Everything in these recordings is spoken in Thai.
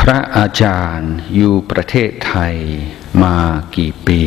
พระอาจารย์อยู่ประเทศไทยมากี่ปี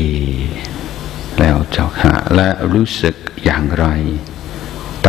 แล้วเจ้าค่ะและรู้สึกอย่างไร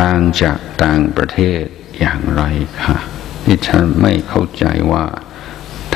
ต่างจากต่างประเทศอย่างไรค่ะที่ฉันไม่เข้าใจว่า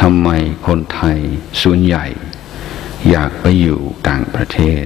ทำไมคนไทยส่วนใหญ่ อยากไปอยู่ต่างประเทศ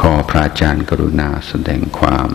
ขอพระอาจารย์กรุณาแสดงความ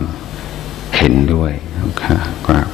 เห็นด้วยค่ะครับ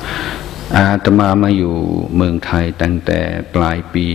อาตมามาอยู่เมืองไทยตั้งแต่ปลายปี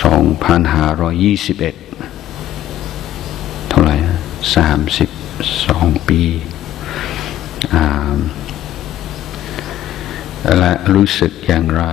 2521 เท่าไหร่32ปีอ่าและรู้สึกอย่างไร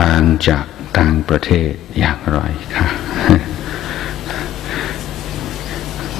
ต่างจากต่างประเทศอย่างไรคะ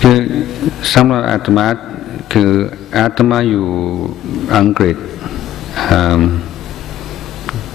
คือสำหรับอาตมาคืออาตมาอยู่อังกฤษ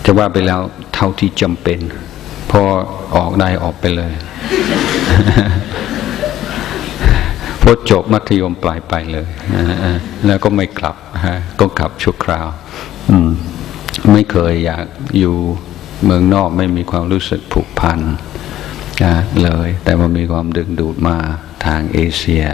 จะว่าไปแล้วเท่าที่จำเป็น พอออกได้ออกไปเลยพอจบมัธยมปลายไปเลยแล้วก็ไม่กลับก็กลับชั่วคราวไม่เคยอยากอยู่เมืองนอกไม่มีความรู้สึกผูกพันเลย แต่มันมีความดึงดูดมาทางเอเชีย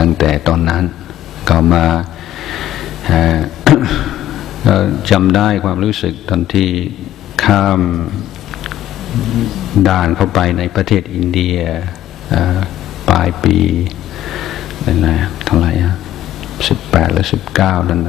ตั้งแต่ตอนนั้นก็มา จำได้ความรู้สึกตอนที่ข้ามด่านเข้าไปในประเทศอินเดียปลายปีเป็นไรเท่าไหร่อะสิบแปดหรือสิบเก้านั่น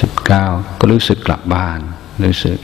สิบเก้าก็รู้สึกกลับบ้าน รู้สึก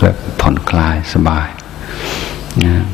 แบบผ่อนคลายสบายนะ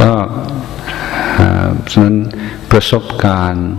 ก็ฉะนั้นประสบการณ์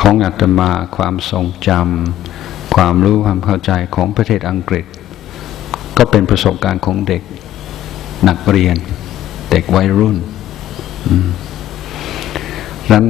ของอาตมาความทรงจำ ความรู้ความเข้าใจของประเทศอังกฤษ ก็เป็นประสบการณ์ของเด็กนักเรียน เด็กวัยรุ่นนั้น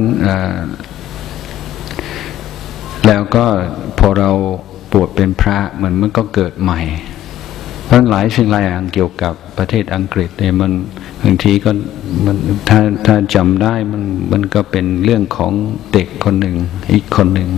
แล้วก็พอเราปวดเป็นพระเหมือนมันก็เกิดใหม่ เพราะหลายสิ่งหลายอย่างเกี่ยวกับประเทศอังกฤษเนี่ยมันบางทีก็มันถ้าถ้าจำได้มันมันก็เป็นเรื่องของเด็กคนหนึ่งอีกคนหนึ่ง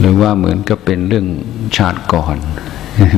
หรือว่าเหมือนก็เป็นเรื่องชาติก่อน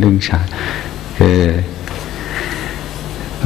เรื่องชาติคือ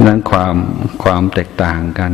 นั้นความความแตกต่างกัน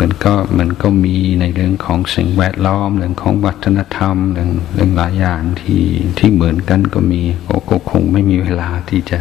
มันก็มันก็มีในเรื่องของสิ่งแวดล้อมเรื่องของวัฒนธรรมเรื่องเรื่องหลายอย่างที่ที่เหมือนกันก็มีก็คงไม่มีเวลาที่จะ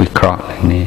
วิเคราะห์เรื่องนี้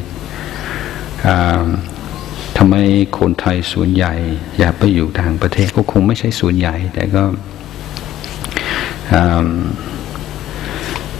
ทำไมคนไทยส่วนใหญ่ อยากไปอยู่ต่างประเทศก็คงไม่ใช่ส่วนใหญ่ แต่ก็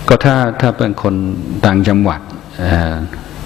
ก็ถ้าถ้าเป็นคนต่างจังหวัด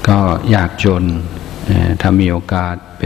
ก็อยากจนถ้ามีโอกาสไป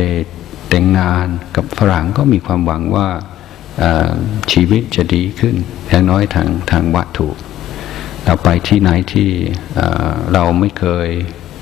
แต่งงานกับฝรั่งก็มีความหวังว่าชีวิตจะดีขึ้นอย่างน้อยทางทางวัตถุเราไปที่ไหนที่เราไม่เคย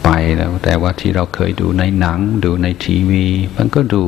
ไปแล้วแต่ว่าที่เราเคยดูในหนัง ดูในทีวี มันก็ดู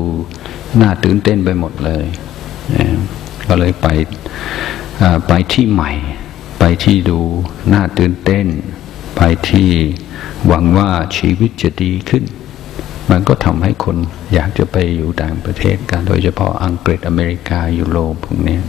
น่าตื่นเต้นไปหมดเลย ก็เลยไปไปที่ใหม่ ไปที่ดูน่าตื่นเต้น ไปที่หวังว่าชีวิตจะดีขึ้น มันก็ทำให้คนอยากจะไปอยู่ต่างประเทศกัน โดยเฉพาะอังกฤษอเมริกายุโรปพวกนี้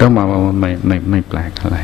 ต้องมาว่าไม่ไม่ไม่แปลกอะไร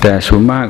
แต่ส่วนมาก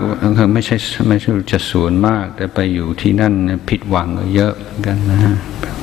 ไม่ใช่ไม่ใช่จะส่วนมาก แต่ไปอยู่ที่นั่นผิดหวังเยอะกันนะ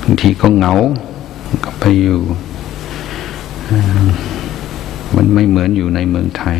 บางทีก็เหงา ก็ไปอยู่ มันไม่เหมือนอยู่ในเมืองไทย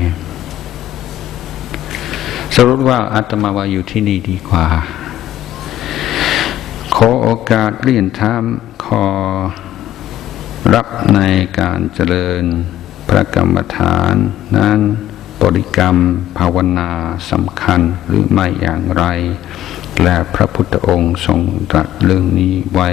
สรุปว่าอาตมาว่าอยู่ที่นี่ดีกว่า ขอโอกาสเรียนถามขอรับในการเจริญพระกรรมฐาน นั้นบริกรรมภาวนาสำคัญหรือไม่อย่างไร และพระพุทธองค์ทรงตรัสเรื่องนี้ไว้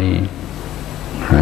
ไร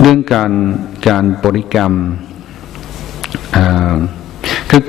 เรื่องการการบริกรรมคือ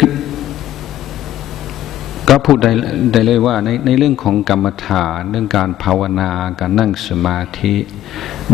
ก็พูดได้ได้เลยว่าในในเรื่องของกรรมฐานเรื่องการภาวนาการนั่งสมาธิ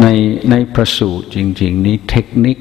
ในในประสูตรจริง ๆ นี้เทคนิค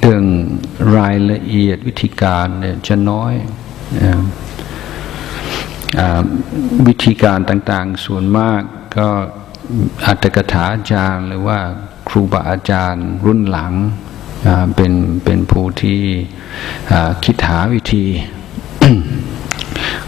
เรื่องรายละเอียดวิธีการเนี่ยจะน้อยวิธีการต่างๆ ส่วนมากก็อัตถกถาจารย์หรือว่า ครูบาอาจารย์รุ่นหลังเป็นเป็นผู้ที่คิดหาวิธี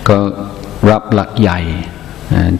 ก็รับหลักใหญ่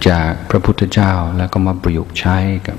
จากพระพุทธเจ้าแล้วก็มาประยุกต์ใช้กับ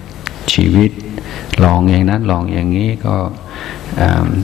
ชีวิต ลองอย่างนั้นลองอย่างนี้ก็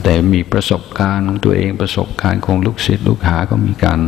แต่มีประสบการณ์ของตัวเองประสบการณ์ของลูกศิษย์ลูกหาก็มีการ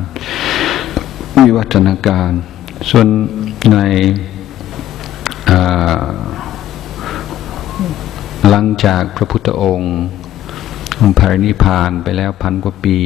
วิวัฒนาการ ส่วนใน หลังจากพระพุทธองค์พระนิพพานไปแล้วพันกว่าปี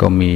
ก็มี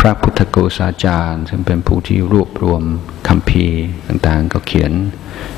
พระพุทธโกษาจารย์ ซึ่งเป็นผู้ที่รวบรวมคำพีต่างๆ ก็เขียน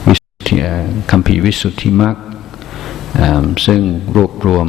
วิสุทธิเอ่อคำพีวิสุทธิมรรคซึ่งรวบรวม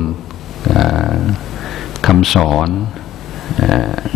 คำสอนอ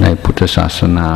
ในพุทธศาสนา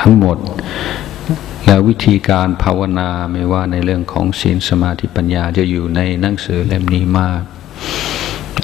ทั้งหมด แล้ววิธีการภาวนาไม่ว่าในเรื่องของศีลสมาธิปัญญาจะอยู่ในหนังสือเล่มนี้มาก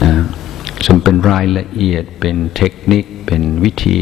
นะซึ่งเป็นรายละเอียดเป็นเทคนิคเป็นวิธี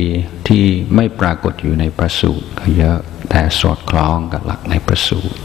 ที่ไม่ปรากฏอยู่ในประสูตรก็เยอะแต่สอดคล้องกับหลักในประสูตร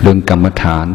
เรื่องกรรมฐาน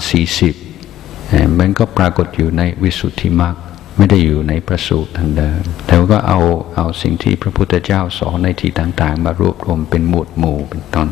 40มันก็ปรากฏอยู่ในวิสุทธิมรรคไม่ได้อยู่ในประสูตรทางเดิมแต่ก็เอาเอาสิ่งที่พระพุทธเจ้าสอนในที่ต่างๆ มารวบรวมเป็นหมวดหมู่เป็นต้น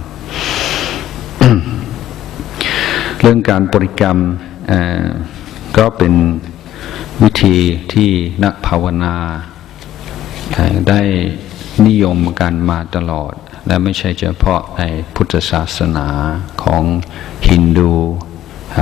เรื่องการบริกรรมก็เป็นวิธีที่นักภาวนาได้นิยมกันมาตลอด และไม่ใช่เฉพาะในพุทธศาสนาของฮินดูอ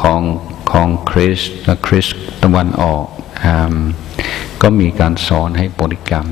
ของของคริสต์และคริสต์ตะวันออกอก็มีการสอนให้บริกรรม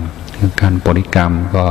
การบริกรรมก็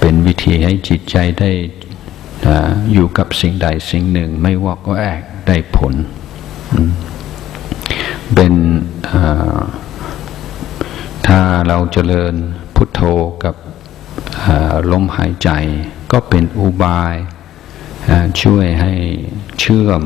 เป็นวิธีให้จิตใจได้ อ่าอยู่กับสิ่งใดสิ่งหนึ่งไม่วอกก็แอกได้ผล เป็นถ้าเราเจริญพุทโธกับลมหายใจ ก็เป็นอุบายช่วยให้เชื่อม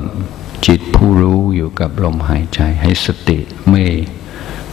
จิตผู้รู้อยู่กับลมหายใจ ให้สติไม่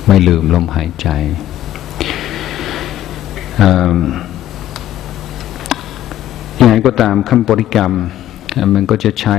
ไม่ลืมลมหายใจ ก็ตามคำบริกรรม มันก็จะใช้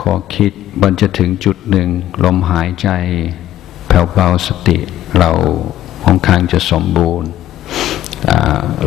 ขอคิดมันจะถึงจุดหนึ่ง ลมหายใจแผ่วเบาสติเราค่อนข้างจะสมบูรณ์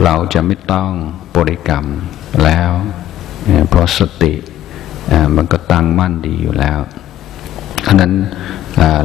เราจะไม่ต้องบริกรรมแล้ว เพราะสติมันก็ตั้งมั่นดีอยู่แล้วอันนั้น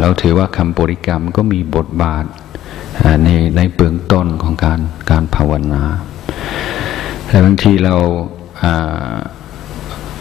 เราถือว่าคำบริกรรมก็มีบทบาทในในเบื้องต้นของการการภาวนาแต่บางทีเรา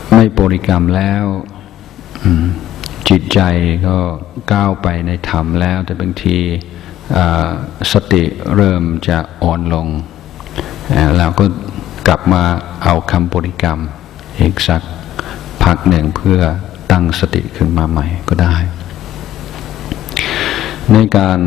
ไม่บริกรรมแล้วจิตใจก็ก้าวไปในธรรมแล้ว แต่บางทีสติเริ่มจะอ่อนลงเราก็กลับมาเอาคำบริกรรม อีกสักพักหนึ่งเพื่อตั้งสติขึ้นมาใหม่ก็ได้ ในการ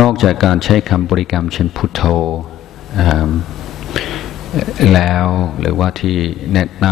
นอกจากการใช้คำบริกรรมเช่นพุทโธ แล้วหรือว่าที่แนะน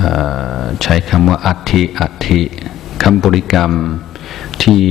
ำใช้คำว่าอัติอัติคำบริกรรมที่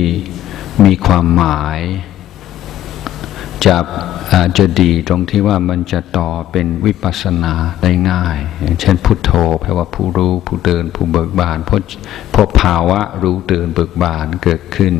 มีความหมายจะอาจจะดีตรงที่ว่ามันจะต่อเป็นวิปัสสนาได้ง่าย เช่นพุทโธแปลว่าผู้รู้ผู้เดินผู้เบิกบานพราะเพภาวะรู้ตื่นเบิกบานเกิดขึ้น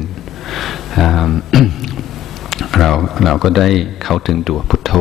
เราเราก็ได้เข้าถึงตัวพุทโธ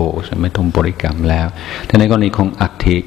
ไม่ต้องบริกรรมแล้วแต่ในกรณีของอัติ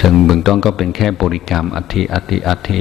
ซึ่งเบื้องต้นก็เป็นแค่บริกรรมอัติอัติอัติ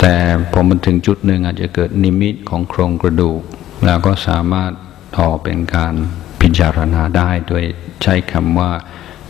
แต่พอมันถึงจุดหนึ่งอาจจะเกิดนิมิตของโครงกระดูกเราก็สามารถต่อเป็นการพิจารณาได้โดยใช้คำว่า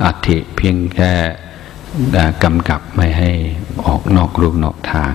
อัติเพียงแค่กำกับไม่ให้ออกนอกรูนอกทาง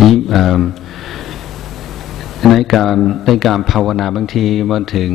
นี่ ในการในการภาวนาบางทีมาถึง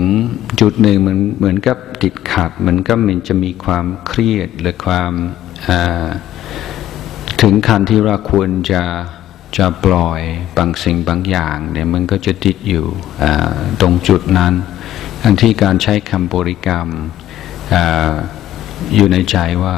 จุดหนึ่งเหมือนเหมือนกับติดขัดเหมือนก็มันจะมีความเครียดหรือความถึงขั้นที่เราควรจะจะปล่อยบางสิ่งบางอย่างเนี่ยมันก็จะติดอยู่ตรงจุดนั้น ทั้งที่การใช้คำบริกรรมออยู่ในใจว่า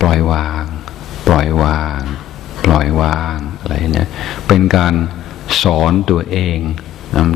ปล่อยวาง ปล่อยวาง ปล่อยวางอะไรเนี่ยเป็นการสอนตัวเอง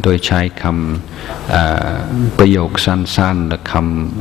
โดยใช้คำประโยคสั้นๆหรือค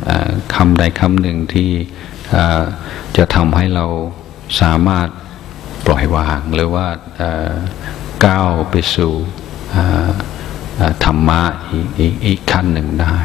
ำคำใดคำหนึ่งที่จะทำให้เราสามารถปล่อยวางหรือว่าก้าวไปสู่ธรรมะอีกอีกขั้นหนึ่งได้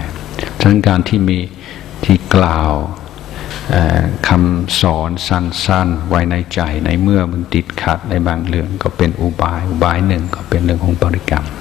ฉะนั้นการที่มีที่กล่าวคำสอนสั้นๆ ไว้ในใจในเมื่อมันติดขัดในบางเรื่องก็เป็นอุบาย อุบายหนึ่งก็เป็นเรื่องของบริกรรมเอ่อ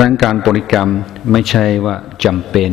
ดังการบริกรรมไม่ใช่ว่าจำเป็น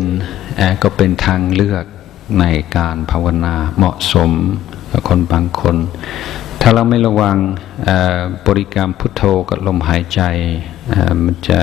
เอ่อก็เป็นทางเลือกในการภาวนาเหมาะสมกับคนบางคน ถ้าเราไม่ระวังบริกรรมพุทโธกับลมหายใจมันจะ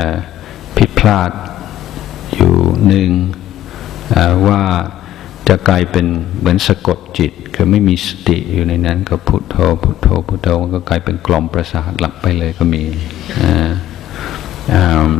ผิดพลาดอยู่หนึ่งว่าจะกลายเป็นเหมือนสะกดจิต คือไม่มีสติอยู่ในนั้นก็พุทโธพุทโธพุทโธมันก็กลายเป็นกล่อมประสาทหลับไปเลยก็มีอ่าอ่า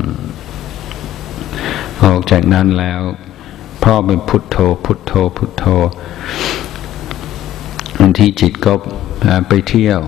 อกจากนั้นแล้วพ่อเป็นพุทโธ พุทโธ พุทโธบางทีจิตก็ไปเที่ยว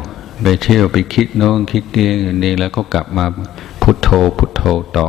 ไปเที่ยวไปคิดโน้นคิดนี่นี่แล้วก็กลับมาพุทโธ พุทโธต่อ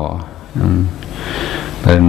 เป็น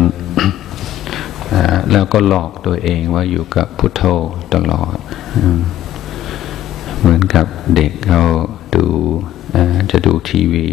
แล้วก็หลอกตัวเองว่าอยู่กับพุทโธตลอดอืมเหมือนกับเด็กเขาดูเอ่อจะดูทีวี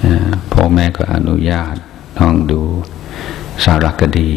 เอ่อพ่อแม่ก็อนุญาตต้องดูสารคดี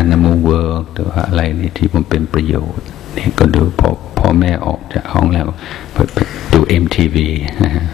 Animal World หรือว่าอะไรนี่ที่มันเป็นประโยชน์นี่ก็ดูพอพ่อแม่ออกจากห้องแล้วเปิดดู MTV นะฮะ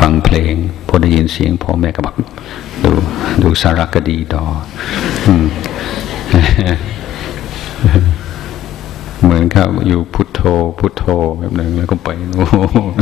ฟังเพลง พอได้ยินเสียงพ่อแม่ก็บอกดูดูสารคดีต่ออืม เหมือนกับอยู่พุทโธ พุทโธแบบหนึ่งแล้วก็ไปโน่น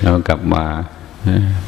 แล้วกลับมา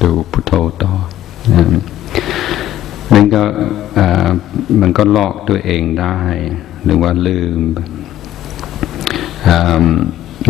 ดูพุทโธต่อนั่นก็มันก็ลอกตัวเองได้ หรือว่าลืม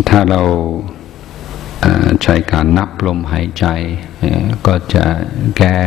ถ้าเราใช้การนับลมหายใจ ก็จะแก้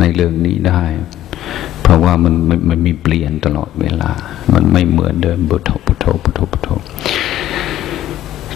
ในเรื่องนี้ได้ เพราะว่ามันมันมีเปลี่ยนตลอดเวลา มันไม่เหมือนเดิมพุทโธพุทโธพุทโธพุทโธ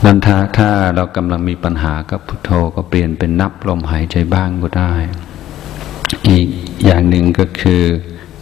นั้นถ้าถ้าเรากำลังมีปัญหากับพุทโธก็เปลี่ยนเป็นนับลมหายใจบ้างก็ได้ อีกอย่างหนึ่งก็คือ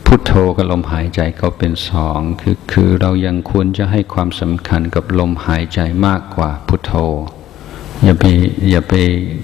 พุทโธกับลมหายใจก็เป็นสองคือคือเรายังควรจะให้ความสำคัญกับลมหายใจมากกว่าพุทโธ อย่าไปอย่าไป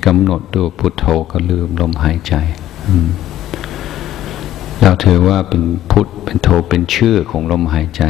กำหนดดูพุทโธก็ลืมลมหายใจ อืม เราถือว่าเป็นพุทธเป็นโทเป็นชื่อของลมหายใจ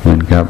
เหมือนกับ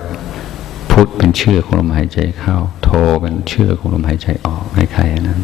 พุทธเป็นชื่อของลมหายใจเข้า โทเป็นชื่อของลมหายใจออกคล้ายๆนั้น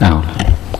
เอา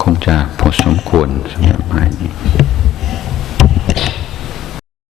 คงจะพอสมควรสำหรับไม้นี้